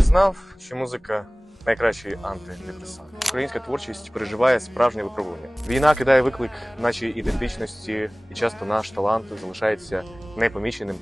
знав, що музика найкращий антидепресант. Українська творчість переживає справжнє випробування. Війна кидає виклик нашій ідентичності, і часто наш талант залишається непоміченим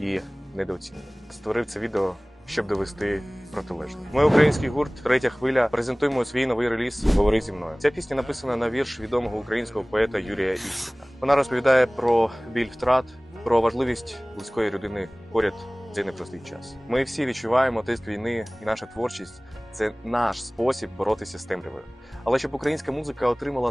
і недооціненим. Створив це відео, щоб довести протилежне. Ми український гурт Третя хвиля презентуємо свій новий реліз Говори зі мною. Ця пісня написана на вірш відомого українського поета Юрія Іщика. Вона розповідає про біль втрат, про важливість близької людини поряд в цей непростий час. Ми всі відчуваємо тиск війни, і наша творчість це наш спосіб боротися з темрявою. Але щоб українська музика отримала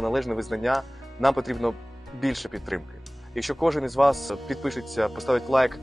належне визнання, нам потрібно більше підтримки. Якщо кожен із вас підпишеться, поставить лайк,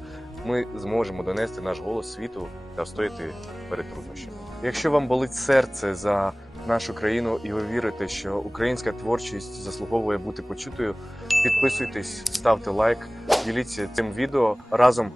ми зможемо донести наш голос світу та встояти перед труднощами. Якщо вам болить серце за нашу країну і ви вірите, що українська творчість заслуговує бути почутою, підписуйтесь, ставте лайк, діліться цим відео. Разом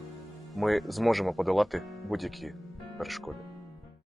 ми зможемо подолати будь-які перешкоди.